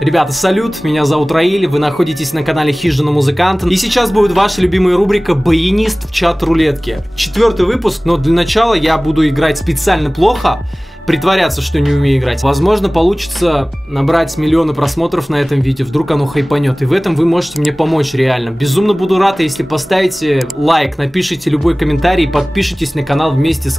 Ребята, салют, меня зовут Раиль, вы находитесь на канале Хижина Музыкант, и сейчас будет ваша любимая рубрика «Баянист в чат рулетки». Четвертый выпуск, но для начала я буду играть специально плохо, притворяться, что не умею играть. Возможно, получится набрать миллионы просмотров на этом видео, вдруг оно хайпанет, и в этом вы можете мне помочь реально. Безумно буду рад, если поставите лайк, напишите любой комментарий, подпишитесь на канал вместе с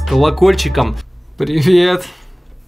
колокольчиком. Привет,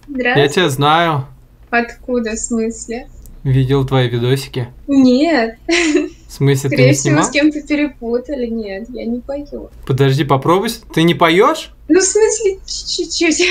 я тебя знаю. Откуда, в смысле? Видел твои видосики. Нет. В смысле, ты Скорее не всего, снимал? с кем-то перепутали. Нет, я не пою. Подожди, попробуй. Ты не поешь? Ну, в смысле, чуть-чуть.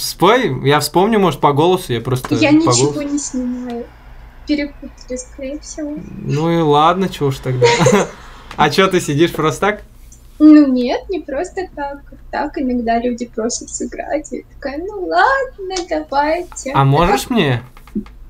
Спой, я вспомню, может, по голосу, я просто Я ничего голосу. не снимаю. Перепутали, скорее всего. Ну и ладно, чего ж тогда. А чё ты сидишь просто так? Ну, нет, не просто так. Так иногда люди просят сыграть. И я такая, ну ладно, давайте. А можешь мне?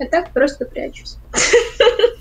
А так просто прячусь.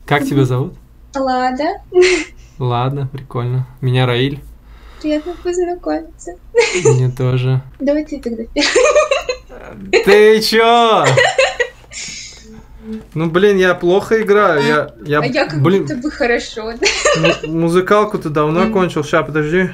Как тебя зовут? Лада, Ладно, прикольно. Меня Раиль. приятно познакомиться. Мне тоже. Давай ты тогда. Ты чё? Ну, блин, я плохо играю. Я, я, А я как блин, будто бы хорошо. му- музыкалку-то давно кончил. Ща, подожди.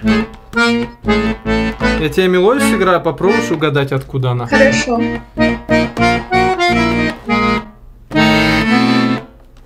Я тебе мелодию сыграю, попробуешь угадать, откуда она. Хорошо.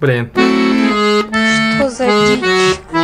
Блин. Что за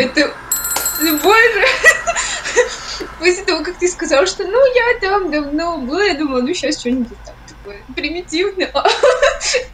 Это... Боже! После того, как ты сказал, что ну я там давно была, я думала, ну сейчас что-нибудь там такое примитивное.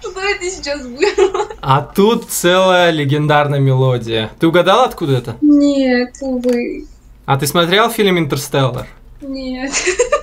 Что это сейчас было? А тут целая легендарная мелодия. Ты угадал, откуда это? Нет, увы. А ты смотрел фильм «Интерстеллар»? Нет.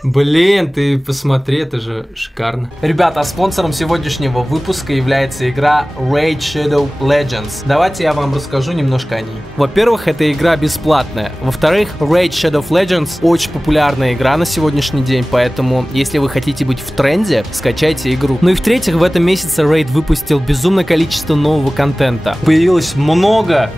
Блин, ты посмотри, это же шикарно. Ребята, а спонсором сегодняшнего выпуска является игра Raid Shadow Legends. Давайте я вам расскажу немножко о ней. Во-первых, эта игра бесплатная. Во-вторых, Raid Shadow Legends очень популярная игра на сегодняшний день, поэтому если вы хотите быть в тренде, скачайте игру. Ну и в-третьих, в этом месяце Raid выпустил безумное количество нового контента. Появилось много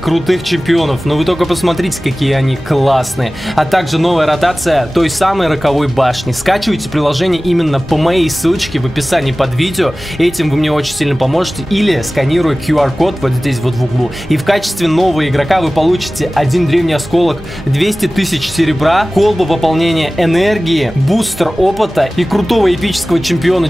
крутых чемпионов, но вы только посмотрите, какие они классные. А также новая ротация той самой роковой башни. Скачивайте приложение именно по моей ссылочке в описании под видео. Этим вы мне очень сильно поможете. Или сканируя QR-код вот здесь вот в углу. И в качестве нового игрока вы получите один древний осколок, 200 тысяч серебра, колбу пополнения энергии, бустер опыта и крутого эпического чемпиона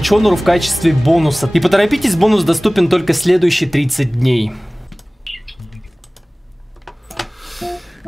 Чонору в качестве бонуса. И поторопитесь, бонус доступен только следующие 30 дней.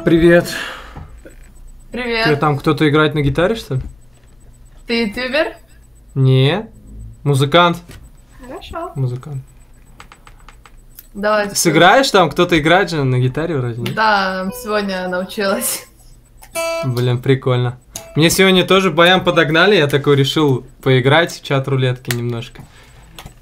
Привет. Ты Привет. там кто-то играет на гитаре, что ли? Ты ютубер? Не. Музыкант. Хорошо. Музыкант. Давай. Сыграешь там? Кто-то играет же на гитаре вроде, нет? Да, сегодня научилась. Блин, прикольно. Мне сегодня тоже баян подогнали, я такой решил поиграть в чат рулетки немножко.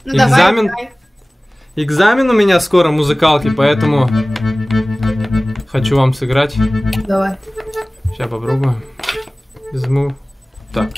Ну, Экзамен? давай, Экзамен у меня скоро музыкалки, поэтому хочу вам сыграть. давай. Сейчас попробую. Возьму. Так.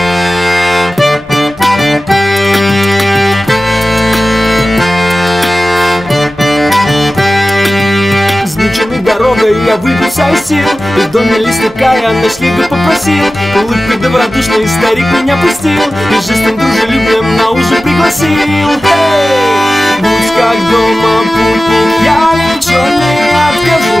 Дорогой я выбился из сил И в доме лесника я ночлега попросил Улыбкой добродушной старик меня пустил. И жестом дружелюбным на ужин пригласил. Эй, Будь как дома путник, я ни в чем не откажу.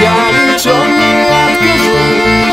Я ни в чем не откажу.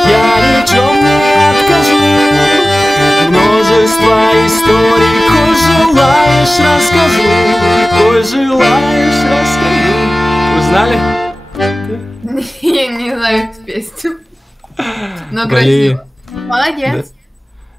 Я ни в чем не откажу. Множество историй, коль желаешь, расскажу. Коль желаешь, расскажу. Знали? Я не знаю эту песню. Но красиво. Молодец.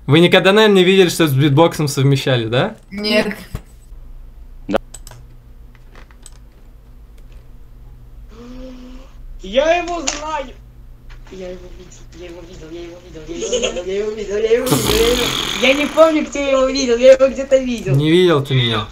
Вы никогда, наверное, не видели, что с битбоксом совмещали, да? Нет. Я его знаю! Я его видел, я его видел, я его видел, я его видел, я его видел, я его видел, я его видел. Я не помню, где я его видел, я его где-то видел. Не видел ты меня.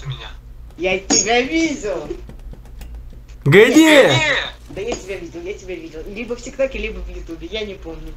Я тебя видел! Где? Да я тебя видел, я тебя видел. Либо в ТикТоке, либо в Ютубе, я не помню.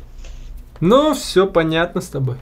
Ну, все понятно с тобой.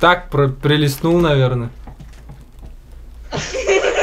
Так, про прилистнул, наверное.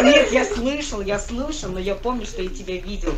Нет, я слышал, я слышал, но я помню, что я тебя видел.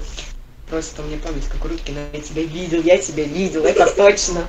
Просто у меня память как но я тебя видел, я тебя видел, это точно.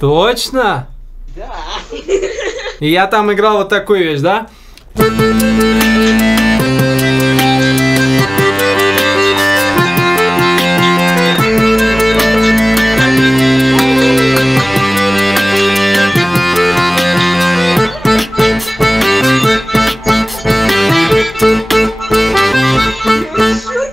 Точно? Да. И я там играл вот такую вещь, да?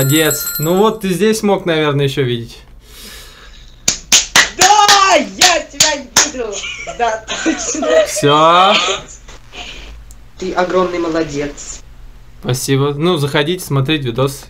Молодец. Ну вот ты здесь мог, наверное, еще видеть. Да, я тебя видел. Да, точно. Все. Ты огромный молодец. Спасибо. Ну, заходите, смотреть видос.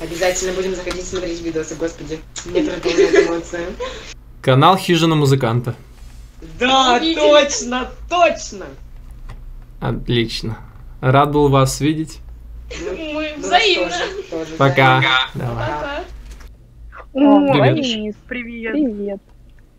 Обязательно будем заходить смотреть видосы, господи. Мне переполняют эмоции. Канал Хижина музыканта. Да, точно, точно. Отлично. Рад был вас видеть. Мы взаимно. тоже, тоже Пока. Давай. Пока. О, Привет. Денис, привет. Привет.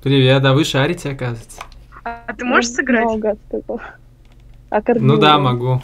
Привет, а вы шарите, оказывается? А ты можешь сыграть? Много. Аккордеон. Ну да, могу.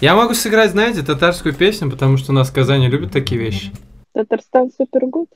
Я могу сыграть, знаете, татарскую песню, потому что у нас в Казани любят такие вещи. Татарстан супергуд.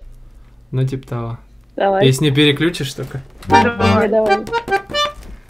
Ну, типа того. Давай. Песни переключишь только. Давай, давай.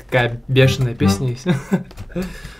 Такая бешеная песня есть.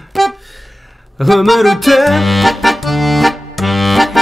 허무를 때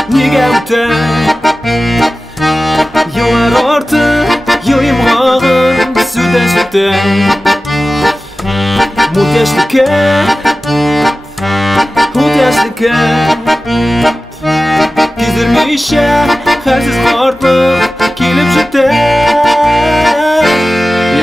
네가 올때 영화로 올때 요임화은 수다실 келіп жетті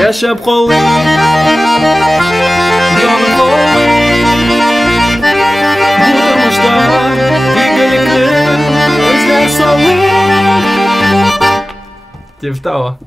яшап қолы Типа того.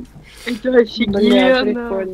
Это офигенно.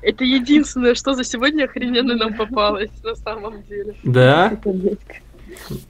Это единственное, что за сегодня охрененно нам попалось на самом деле. Да?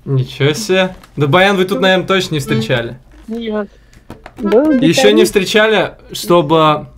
Ничего себе. Да, Баян, вы тут, наверное, точно не встречали. Нет. Был Еще не встречали, чтобы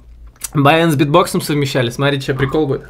Баян с битбоксом совмещали. Смотрите, что прикол будет.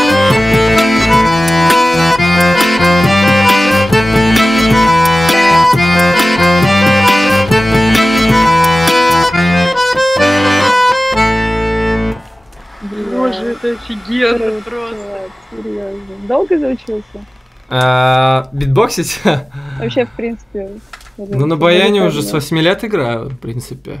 Офигенно Круто, просто. серьезно. Долго заучился? А, Битбоксить? Вообще, в принципе. Ну, на Баяне уже с 8 лет играю, в принципе.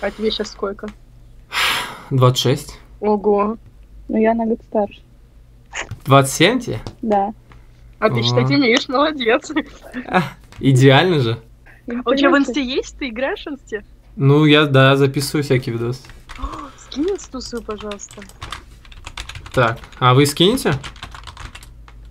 А тебе сейчас сколько? 26. Ого. Ну, я на год старше. 27 тебе? Да. А ты читать умеешь, молодец. Идеально же. А у тебя в инсте есть? Ты играешь в инсте? Ну, я, да, записываю всякие видосы. Скинь инсту свою, пожалуйста. Так, а вы скинете?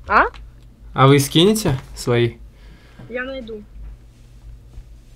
А? А вы скинете свои? Я найду.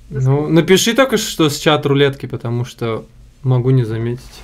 Ну, напиши только что с чат рулетки, потому что могу не заметить.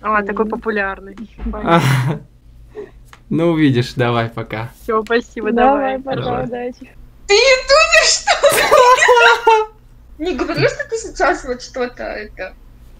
А, такой популярный. А, Ну, увидишь, давай, пока. Все, спасибо, Давай, давай. пока, удачи. Не говори, что ты сейчас вот что-то это,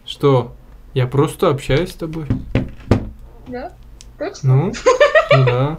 Что? Я просто общаюсь с тобой. да? Точно? Ну, ну да.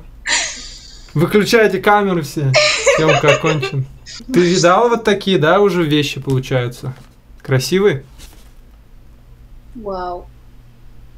Выключайте камеры все. Съемка окончена. Ты видал вот такие, да, уже вещи получаются? Красивые? Вау.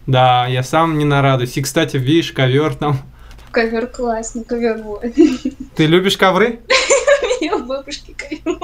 Да, я сам не нарадуюсь. И, кстати, видишь, ковер там. Ковер классный, ковер вот. Ты любишь ковры? У меня у бабушки ковер.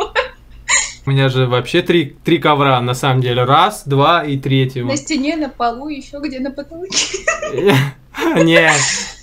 У меня же вообще три, три ковра, на самом деле. Раз, два и третий. На стене, на полу, еще где на потолке. Нет,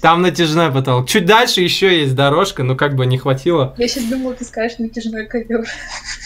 там натяжной потолок. Чуть дальше еще есть дорожка, но как бы не хватило. Я сейчас думала, ты скажешь натяжной ковер.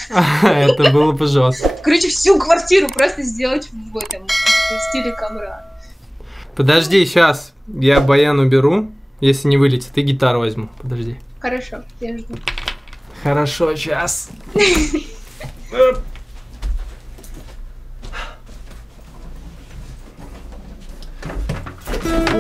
Это было бы жестко. Короче, всю квартиру просто сделать в этом в стиле ковра. Подожди, сейчас я баян уберу. Если не вылетит, и гитару возьму. Подожди. Хорошо, я жду. Хорошо, сейчас.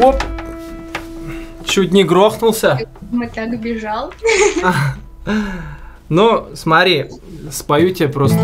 Оп. Чуть не грохнулся. Мы так бежал. Ну, смотри, спою тебе просто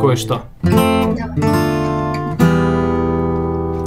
кое-что.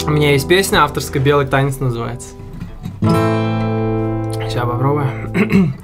У меня есть песня авторская «Белый танец» называется. Сейчас попробуем.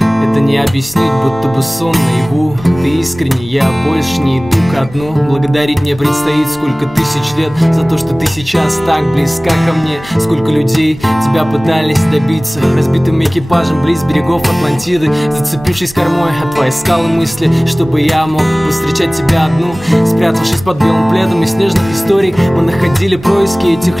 Это не объяснить, будто бы сон наяву. Ты искренне, я больше не иду ко дну. Благодарить мне предстоит сколько тысяч лет За то, что ты сейчас так близка ко мне. Сколько людей тебя пытались добиться Разбитым экипажем близ берегов Атлантиды. Зацепившись кормой от твоей скалы мысли Чтобы я мог повстречать тебя одну. Спрятавшись под белым пледом из снежных историй Мы находили происки этих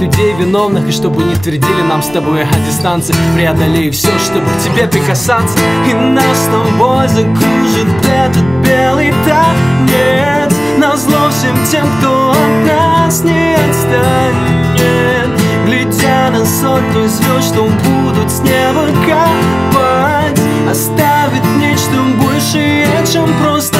людей виновных. И чтобы не твердили нам с тобой о дистанции Преодолею все, чтобы к тебе прикасаться. И нас с тобой закружит этот белый танец. Назло всем тем, кто от нас не отстанет. Глядя на сотни звезд, что будут с неба капать Оставит нечто большее, чем просто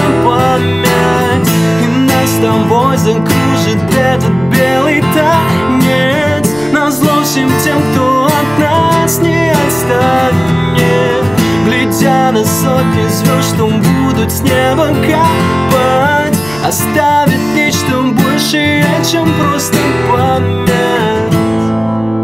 память. И нас с тобой закружит этот белый танец. Назло всем тем, кто от нас не отстанет Глядя на сотни звезд, что будут с неба капать Оставит нечто большее, чем просто память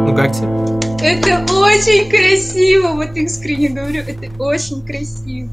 Ну как тебе? Это очень красиво, вот искренне говорю, это очень красиво.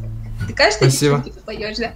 Ты каждый Спасибо. ты поешь, да?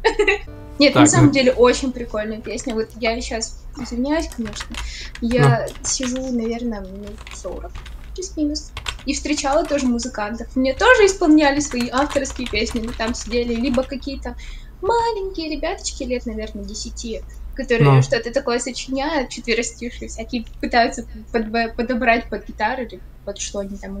Нет, Так, на самом ну- деле очень прикольная песня. Вот я сейчас извиняюсь, конечно. Я Ну. сижу, наверное, минут 40, плюс-минус. И встречала тоже музыкантов. Мне тоже исполняли свои авторские песни. Мы там сидели, либо какие-то маленькие ребяточки лет, наверное, 10, которые Ну. что-то такое сочиняют, четверостишие всякие, пытаются подб- подобрать под гитару или под что они там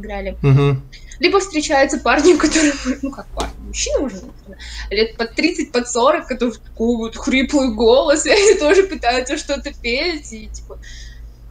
играли. Мгм. Либо встречаются парни, которые, ну как парни, мужчины уже, наверное, лет под 30, под 40, которые такой вот хриплый голос, и они тоже пытаются что-то петь, и типа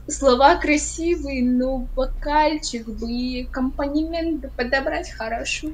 слова красивые, но вокальчик бы и аккомпанемент подобрать хорошо.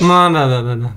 Ну, да, да, да, да.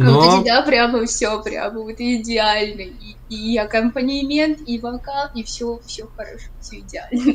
А вот Но эти, да, прямо все, прямо вот идеально. И, и аккомпанемент, и вокал, и все, все хорошо, все идеально.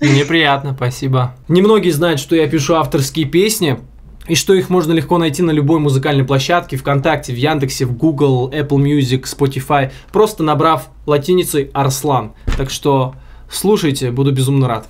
мне приятно, спасибо. Немногие знают, что я пишу авторские песни, и что их можно легко найти на любой музыкальной площадке, ВКонтакте, в Яндексе, в Google, Apple Music, Spotify, просто набрав латиницей Арслан. Так что слушайте, буду безумно рад.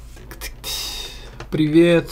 Привет,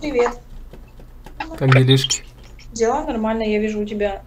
Привет. как делишки? Дела нормально, я вижу у тебя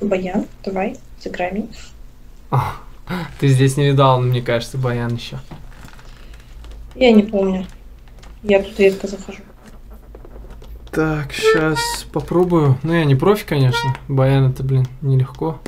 баян. Давай, сыграй мне. А, Ты здесь не видал, мне кажется, Баян еще. Я не помню. Я тут редко захожу. Так, сейчас попробую. Ну, я не профи, конечно. Баян это, блин, нелегко.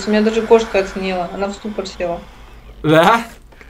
Молодец. У меня даже кошка оценила. Она в ступор села. Да?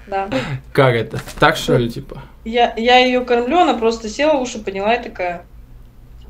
Да. Как это? Так что ли, типа? Я, я ее кормлю, она просто села, уши подняла и такая,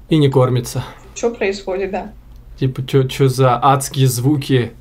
И не кормится. что происходит, да. Типа, что за адские звуки?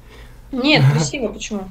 Нет, красиво, почему?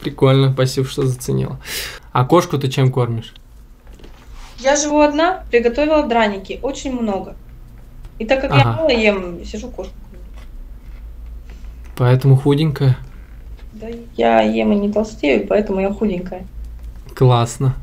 Прикольно, спасибо, что заценила. А кошку ты чем кормишь? Я живу одна, приготовила драники, очень много. И так как я Ага. мало ем, сижу кошку. Поэтому худенькая. Да, я ем и не толстею, поэтому я худенькая. Классно.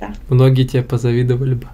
Да. Многие тебе позавидовали бы.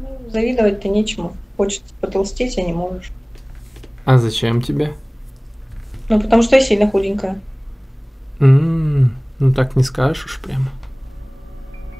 Ну, завидовать-то нечему. Хочется потолстеть, а не можешь. А зачем тебе? Ну, потому что я сильно худенькая. М, ну так не скажешь уж прямо.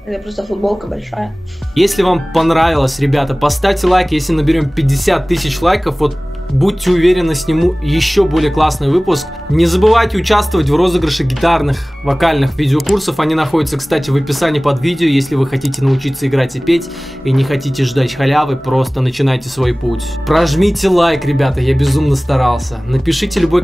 Это просто футболка большая. Если вам понравилось, ребята, поставьте лайк. Если наберем 50 тысяч лайков, вот будьте уверены, сниму еще более классный выпуск. Не забывайте участвовать в розыгрыше гитарных, вокальных видеокурсов. Они находятся, кстати, в описании под видео. Если вы хотите научиться играть и петь, и не хотите ждать халявы, просто начинайте свой путь. Прожмите лайк, ребята, я безумно старался. Напишите любой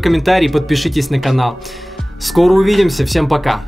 комментарий, подпишитесь на канал. Скоро увидимся, всем пока.